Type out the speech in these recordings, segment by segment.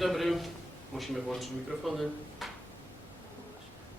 dobry. Musimy włączyć mikrofony.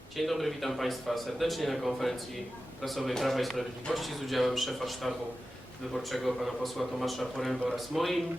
Dzień dobry, witam Państwa serdecznie na konferencji prasowej Prawa i Sprawiedliwości z udziałem szefa sztabu wyborczego pana posła Tomasza Poręby oraz moim.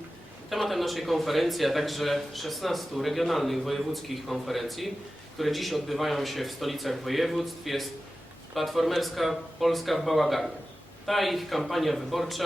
Tematem naszej konferencji, a także 16 regionalnych wojewódzkich konferencji, które dziś odbywają się w stolicach województw, jest Platformerska Polska w bałaganie. Ta ich kampania wyborcza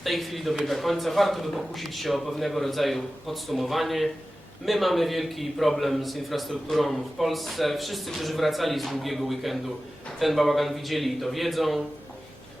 w tej chwili dobiega końca. Warto by pokusić się o pewnego rodzaju podsumowanie. My mamy wielki problem z infrastrukturą w Polsce. Wszyscy, którzy wracali z długiego weekendu, ten bałagan widzieli i to wiedzą.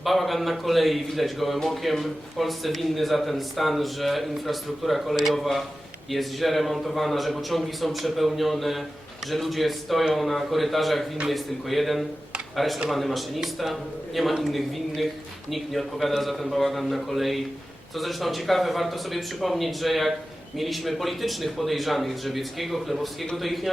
Bałagan na kolei widać gołym okiem. W Polsce winny za ten stan, że infrastruktura kolejowa jest źle remontowana, że pociągi są przepełnione, że ludzie stoją na korytarzach. Winny jest tylko jeden, aresztowany maszynista. Nie ma innych winnych. Nikt nie odpowiada za ten bałagan na kolei. Co zresztą ciekawe, warto sobie przypomnieć, że jak mieliśmy politycznych podejrzanych Drzewieckiego, Chlebowskiego, to ich nie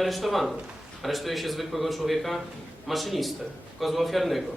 aresztowano. Aresztuje się zwykłego człowieka, maszynistę, kozła ofiarnego.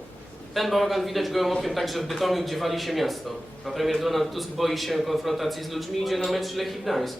Ten bałagan widać gołym okiem także w Bytomiu, gdzie wali się miasto. A premier Donald Tusk boi się konfrontacji z ludźmi, idzie na mecz Lech i Gdańsk.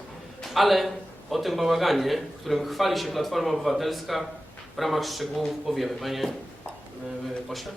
Ale o tym bałaganie, którym chwali się Platforma Obywatelska, w ramach szczegółów powiemy. Panie yy, pośle?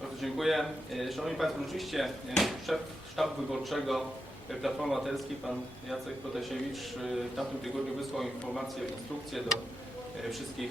Bardzo dziękuję. E, Szanowni Państwo, rzeczywiście e, szef sztabu wyborczego e, Platformy Obywatelskiej, pan Jacek Protasiewicz, e, w tamtym tygodniu wysłał informację, instrukcję do e, wszystkich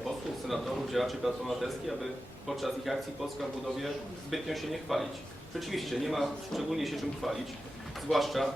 e, posłów, senatorów, działaczy Platformy Obywatelskiej, aby podczas ich akcji Polska w budowie zbytnio się nie chwalić. Rzeczywiście, nie ma szczególnie się czym chwalić, zwłaszcza,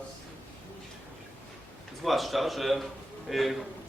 zwłaszcza że e,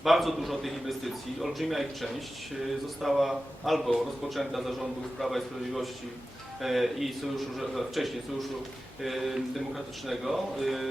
bardzo dużo tych inwestycji, olbrzymia ich część e, została albo rozpoczęta za rządów Prawa i Sprawiedliwości e, i Sojuszu, że- wcześniej Sojuszu e, Demokratycznego,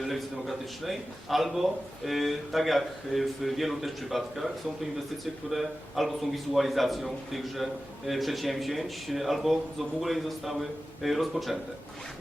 e, Lewicy Demokratycznej, albo e, tak jak w wielu też przypadkach są to inwestycje, które albo są wizualizacją tychże e, przedsięwzięć, e, albo w ogóle nie zostały e, rozpoczęte.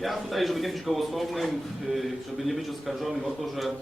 Ja tutaj, żeby nie być gołosłownym, e, żeby nie być oskarżonym o to, że e,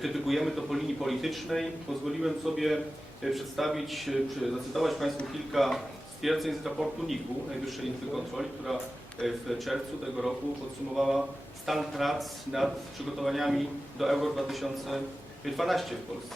krytykujemy to po linii politycznej, pozwoliłem sobie e, przedstawić, e, zacytować Państwu kilka stwierdzeń z raportu NIK-u, Najwyższej Izby Kontroli, która e, w czerwcu tego roku podsumowała stan prac nad przygotowaniami do Euro 2012 w Polsce.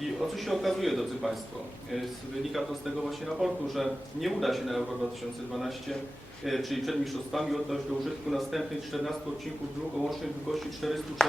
I o co się okazuje, drodzy Państwo? Wynika to z tego właśnie raportu, że nie uda się na Euro 2012, e, czyli przed mistrzostwami, oddać do użytku następnych 14 odcinków dróg o łącznej długości 403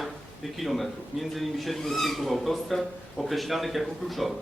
km, między innymi 7 odcinków autostrad określanych jako kluczowe.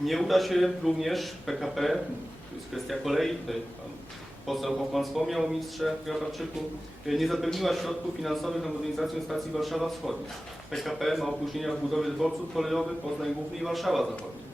Nie uda się również PKP, to jest kwestia kolei, tutaj pan poseł Hoffman wspomniał o ministrze Grabarczyku, nie zapewniła środków finansowych na modernizację stacji Warszawa Wschodnia. PKP ma opóźnienia w budowie dworców kolejowych Poznań Główny i Warszawa Zachodnia.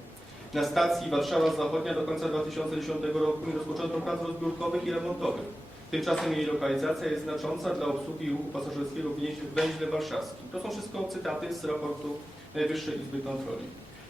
Na stacji Warszawa Zachodnia do końca 2010 roku nie rozpoczęto prac rozbiórkowych i remontowych. Tymczasem jej lokalizacja jest znacząca dla obsługi ruchu pasażerskiego w węźle warszawskim. To są wszystko cytaty z raportu Najwyższej Izby Kontroli.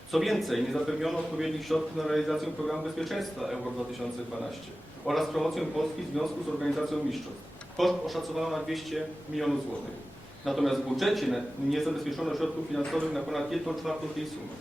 Co więcej, nie zapewniono odpowiednich środków na realizację programu bezpieczeństwa Euro 2012 oraz promocję Polski w związku z organizacją mistrzostw. Koszt oszacowano na 200 milionów złotych. Natomiast w budżecie nie zabezpieczono środków finansowych na ponad 1 czwartą tej sumy.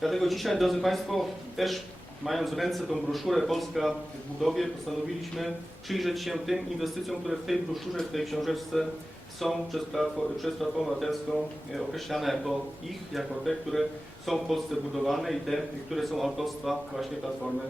Dlatego dzisiaj, drodzy Państwo, też mając w ręce tą broszurę Polska w budowie, postanowiliśmy przyjrzeć się tym inwestycjom, które w tej broszurze, w tej książeczce są przez, Platform, przez Platformę Obywatelską e, określane jako ich, jako te, które są w Polsce budowane i te, które są autorstwa właśnie Platformy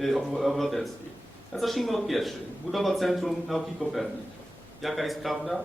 e, Obywa- Obywatelskiej. A zacznijmy od pierwszej. Budowa Centrum Nauki Kopernik. Jaka jest prawda?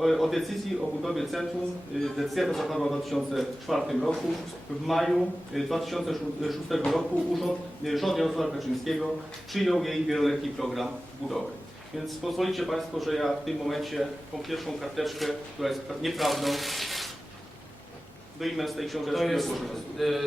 O, decyzji o budowie centrum, y, decyzja ta zapadła w 2004 roku. W maju y, 2006 roku urząd, y, rząd Jarosława Kaczyńskiego przyjął jej wieloletni program budowy. Więc pozwolicie Państwo, że ja w tym momencie tą pierwszą karteczkę, która jest pra- nieprawdą, wyjmę z tej książeczki To jest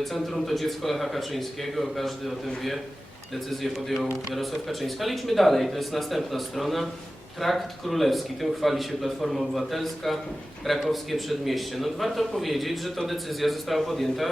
Centrum to dziecko Lecha Kaczyńskiego, każdy o tym wie. Decyzję podjął Jarosław Kaczyński. Ale idźmy dalej, to jest następna strona. Trakt Królewski, tym chwali się Platforma Obywatelska, krakowskie przedmieście. No warto powiedzieć, że ta decyzja została podjęta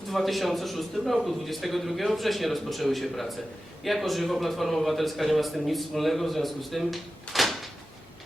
w 2006 roku, 22 września rozpoczęły się prace. Jako żywo Platforma Obywatelska nie ma z tym nic wspólnego, w związku z tym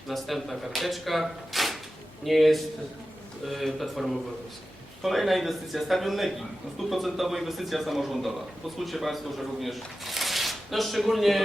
następna karteczka nie jest e, Platformą Obywatelską. Kolejna inwestycja, Stadion Legii. No, Stuprocentowa inwestycja samorządowa. Pozwólcie Państwo, że również No szczególnie,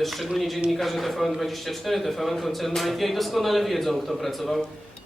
e, szczególnie dziennikarze TVN24, TVN koncernu ITI doskonale wiedzą, kto pracował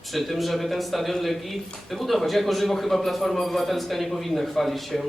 przy tym, żeby ten stadion Legii wybudować. Jako żywo chyba Platforma Obywatelska nie powinna chwalić się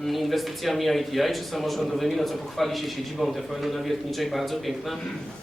mm, inwestycjami ITI czy samorządowymi, no co pochwali się siedzibą TVN-u na Wiertniczej, bardzo piękna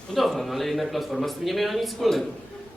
budowla, no ale jednak Platforma z tym nie miała nic wspólnego.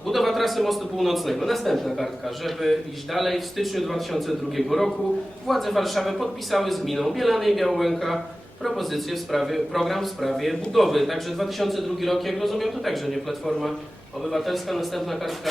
Budowa trasy mostu północnego. Następna kartka. Żeby iść dalej, w styczniu 2002 roku władze Warszawy podpisały z gminą Bielany i Białęka propozycję w sprawie, program w sprawie budowy. Także 2002 rok, jak rozumiem, to także nie Platforma Obywatelska. Następna kartka,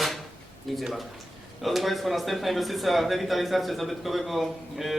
nic nie warta. Drodzy Państwo, następna inwestycja rewitalizacja zabytkowego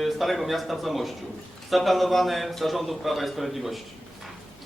e, Starego Miasta w Zamościu. Zaplanowane zarządów Prawa i Sprawiedliwości.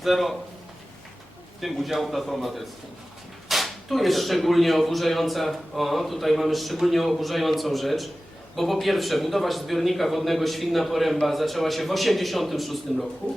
Zero w tym udziału Platformy Obywatelskiej. Tu jest szczególnie oburzająca, o, tutaj mamy szczególnie oburzającą rzecz, bo po pierwsze budowa zbiornika wodnego Świnna Poręba zaczęła się w 1986 roku,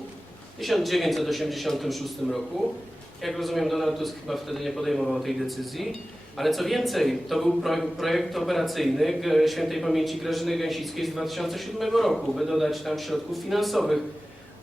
1986 roku. Jak rozumiem, Donald Tusk chyba wtedy nie podejmował tej decyzji. Ale co więcej, to był projekt, operacyjny świętej pamięci Grażyny Gęsickiej z 2007 roku, by dodać tam środków finansowych.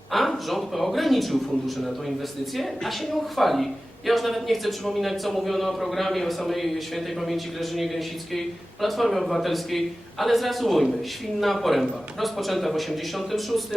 A rząd ograniczył fundusze na tą inwestycję, a się nią chwali. Ja już nawet nie chcę przypominać, co mówiono o programie, o samej świętej pamięci Grażynie Gęsickiej, Platformie Obywatelskiej, ale zreasumujmy. Świnna Poręba, rozpoczęta w 86,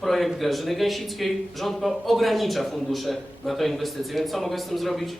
projekt Grażyny Gęsickiej, rząd ogranicza fundusze na tę inwestycję, więc co mogę z tym zrobić?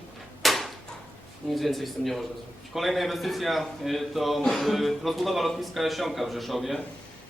Nic więcej z tym nie można zrobić. Kolejna inwestycja y, to y, rozbudowa lotniska Lesionka w Rzeszowie.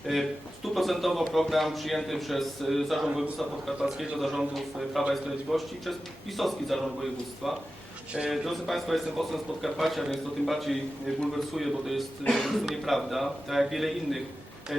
Y, Stuprocentowo program przyjęty przez y, Zarząd Województwa Podkarpackiego, Zarządów y, Prawa i Sprawiedliwości, przez PiSowski Zarząd Województwa. Drodzy Państwo, jestem posłem z Podkarpacia, więc to tym bardziej bulwersuje, bo to jest nieprawda. Tak jak wiele innych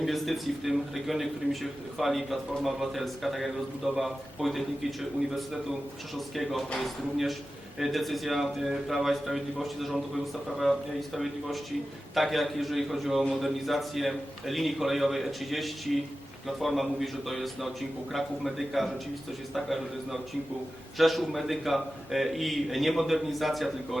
inwestycji w tym regionie, którymi się chwali Platforma Obywatelska, tak jak rozbudowa Politechniki czy Uniwersytetu Rzeszowskiego, to jest również decyzja y, Prawa i Sprawiedliwości, Zarządu Województwa Prawa i Sprawiedliwości, tak jak jeżeli chodzi o modernizację linii kolejowej E30. Platforma mówi, że to jest na odcinku Kraków Medyka, rzeczywistość jest taka, że to jest na odcinku Rzeszów Medyka y, i nie modernizacja, tylko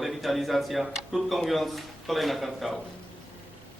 rewitalizacja. Krótko mówiąc, kolejna kartka.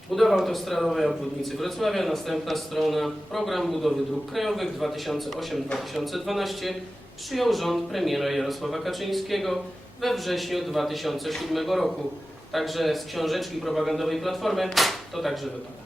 Budowa autostradowej obwodnicy Wrocławia, następna strona. Program budowy dróg krajowych 2008-2012 przyjął rząd premiera Jarosława Kaczyńskiego we wrześniu 2007 roku. Także z książeczki propagandowej Platformy to także wypada.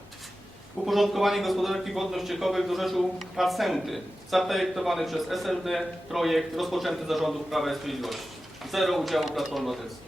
Uporządkowanie gospodarki wodno-ściekowej do Rzeszu Parsenty. Zaprojektowany przez SLD projekt rozpoczęty zarządów Prawa i Sprawiedliwości. Zero udziału Platformy Obywatelskiej.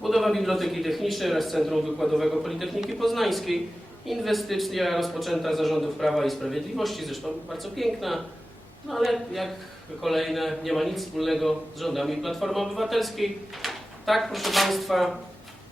Budowa Biblioteki Technicznej oraz Centrum Wykładowego Politechniki Poznańskiej. Inwestycja rozpoczęta zarządów Prawa i Sprawiedliwości, zresztą bardzo piękna, no ale jak kolejne nie ma nic wspólnego z rządami Platformy Obywatelskiej. Tak, proszę Państwa,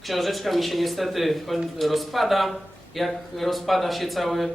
książeczka mi się niestety rozpada, jak rozpada się cały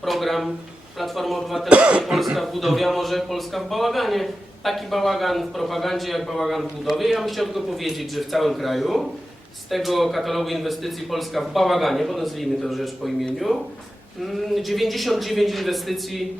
program Platformy Obywatelskiej Polska w budowie, a może Polska w bałaganie. Taki bałagan w propagandzie, jak bałagan w budowie. Ja bym chciał tylko powiedzieć, że w całym kraju z tego katalogu inwestycji Polska w bałaganie, bo nazwijmy to rzecz po imieniu, mm, 99 inwestycji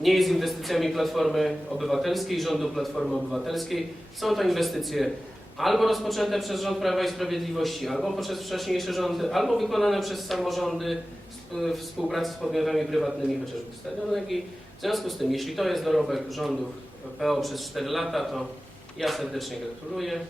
nie jest inwestycjami Platformy Obywatelskiej, rządu Platformy Obywatelskiej. Są to inwestycje albo rozpoczęte przez rząd Prawa i Sprawiedliwości, albo przez wcześniejsze rządy, albo wykonane przez samorządy w współpracy z podmiotami prywatnymi, chociażby Stadion Legii. W związku z tym, jeśli to jest dorobek rządów PO przez 4 lata, to ja serdecznie gratuluję.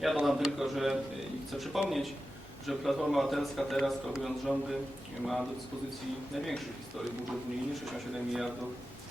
Ja dodam tylko, że i chcę przypomnieć, że Platforma Obywatelska teraz, sprawując rządy, ma do dyspozycji największy w historii budżet unijny, 67 miliardów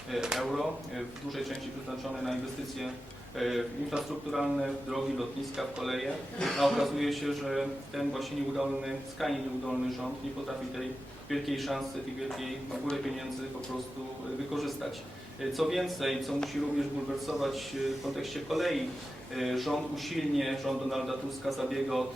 y, euro, y, w dużej części przeznaczone na inwestycje y, infrastrukturalne, w drogi, lotniska, w koleje, a okazuje się, że ten właśnie nieudolny, skrajnie nieudolny rząd nie potrafi tej wielkiej szansy, tej wielkiej góry pieniędzy po prostu wykorzystać. Y, Co więcej, co musi również bulwersować y, w kontekście kolei, Y, Rząd usilnie, rząd Donalda Tuska zabiega od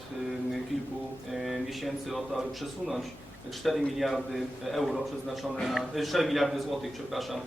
kilku miesięcy o to, aby przesunąć 4 miliardy euro przeznaczone na, y, 4 miliardy złotych, przepraszam,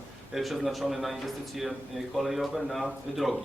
przeznaczone na inwestycje kolejowe, na drogi.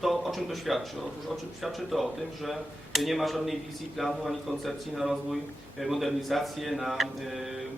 To o czym to świadczy? Otóż o czym świadczy to o tym, że nie ma żadnej wizji, planu ani koncepcji na rozwój, modernizację, na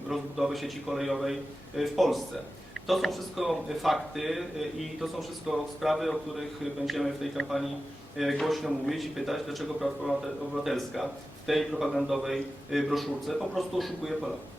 rozbudowę sieci kolejowej w Polsce. To są wszystko fakty y, i to są wszystko sprawy, o których będziemy w tej kampanii y, głośno mówić i pytać, dlaczego Platforma Obywatelska w tej propagandowej broszurce po prostu oszukuje Polaków.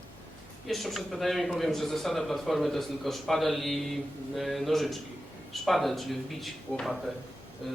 Jeszcze przed pytaniami powiem, że zasada Platformy to jest tylko szpadel i e, nożyczki. Szpadel, czyli wbić łopatę,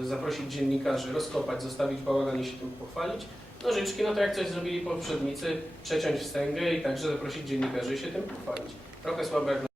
e, zaprosić dziennikarzy, rozkopać, zostawić bałagan i się tym pochwalić. nożyczki, no to jak coś zrobili poprzednicy, przeciąć wstęgę i także zaprosić dziennikarzy i się tym pochwalić. Trochę słabo jak na